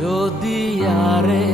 যদি আরে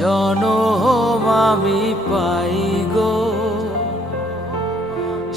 জনম আমি পাই গো,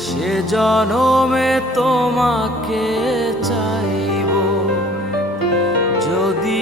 সে জনমে তোমাকে চাইব। যদি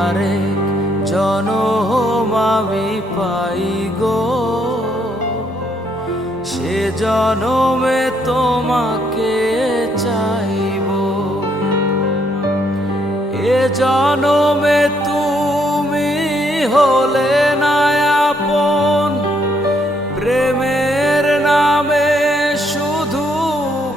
আরে জনম আমি পাই গো, সে জনমে তোমাকে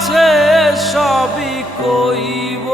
কাছে সবই কইব।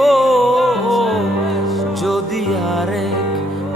যদি আরেক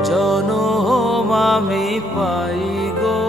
জনম আমি পাই গো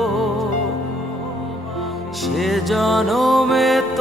সে জনমে তোমাকে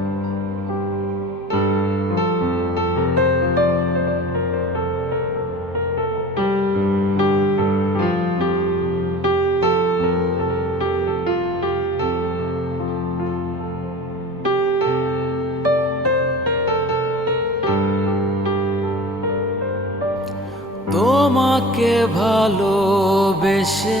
তোমাকে ভালোবেসে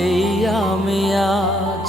এই আমি আজ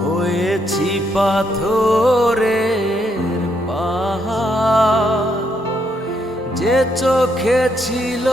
হয়েছি পাথরের পাহাড়। যে চোখে ছিল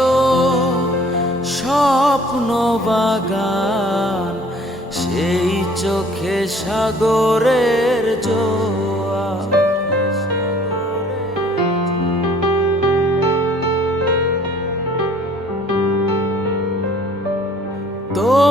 স্বপ্ন বাগান, সেই চোখে সাগরের জোয়ার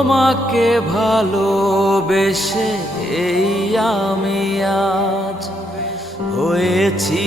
তোমাকে ভালোবেসে এই আমি আজ হয়েছি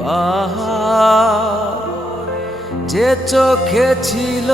পাহাড়। যে চোখে ছিল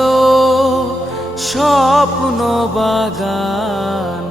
স্বপ্ন বাগান,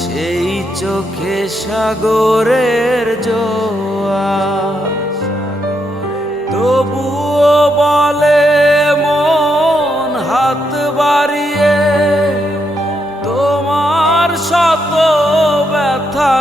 সেই চোখে সাগরের জোয়ার।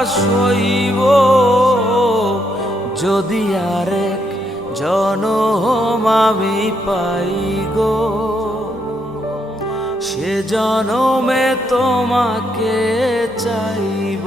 সইব যদি আরেক জনম আমি পাই গো, সে জনমে তোমাকে চাইব।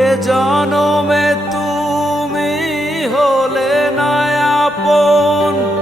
এ জনমে তুমি হলে নায়াপন প্রেমের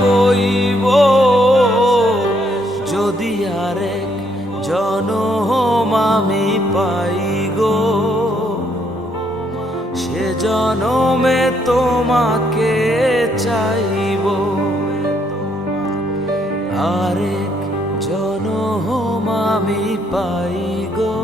কইব, যদি আরেক জনম আমি পাই গো, সে জনমে তোমাকে চাইব। আরেক জনম আমি পাই গো,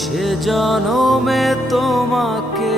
সে জনমে তোমাকে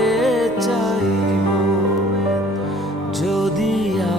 যদি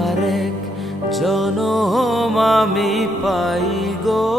আরেক জনম আমি পাই গো।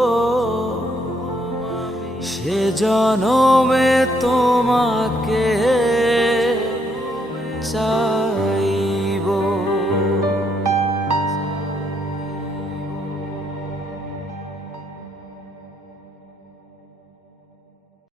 সে জনমে তোমাকে চাই।